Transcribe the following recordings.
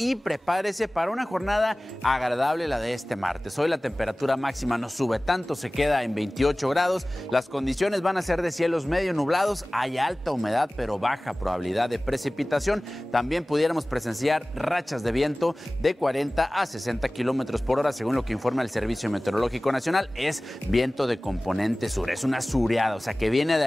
y prepárese para una jornada agradable la de este martes. Hoy la temperatura máxima no sube tanto, se queda en 28 grados. Las condiciones van a ser de cielos medio nublados, hay alta humedad pero baja probabilidad de precipitación. También pudiéramos presenciar rachas de viento de 40 a 60 kilómetros por hora, según lo que informa el Servicio Meteorológico Nacional. Es viento de componente sur, es una sureada, o sea que viene de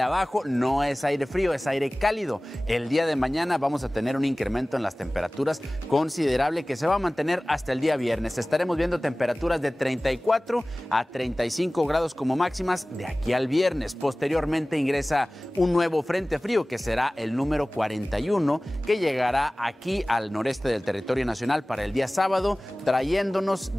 abajo, no es aire frío, es aire cálido. El día de mañana vamos a tener un incremento en las temperaturas considerable que se va a mantener hasta el día viernes. Estaremos viendo temperaturas de 34 a 35 grados como máximas de aquí al viernes. Posteriormente ingresa un nuevo frente frío que será el número 41 que llegará aquí al noreste del territorio nacional para el día sábado, trayéndonos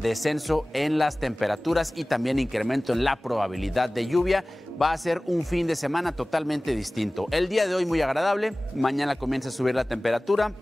descenso en las temperaturas y también incremento en la probabilidad de lluvia va a ser un fin de semana totalmente distinto. El día de hoy muy agradable, mañana comienza a subir la temperatura,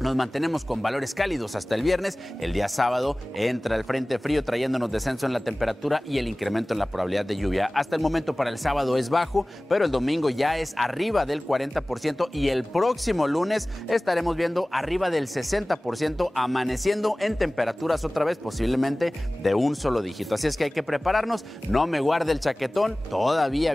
nos mantenemos con valores cálidos hasta el viernes. El día sábado entra el frente frío trayéndonos descenso en la temperatura y el incremento en la probabilidad de lluvia. Hasta el momento para el sábado es bajo, pero el domingo ya es arriba del 40% y el próximo lunes estaremos viendo arriba del 60% amaneciendo en temperaturas otra vez posiblemente de un solo dígito. Así es que hay que prepararnos. No me guarde el chaquetón. Todavía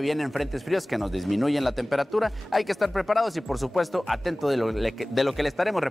vienen frentes fríos que nos disminuyen la temperatura. Hay que estar preparados y por supuesto atento de lo, de lo que le estaremos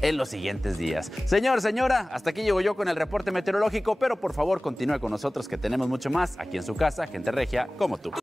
en los siguientes días. Señor, señora, hasta aquí llego yo con el reporte meteorológico, pero por favor continúe con nosotros que tenemos mucho más aquí en su casa, gente regia como tú.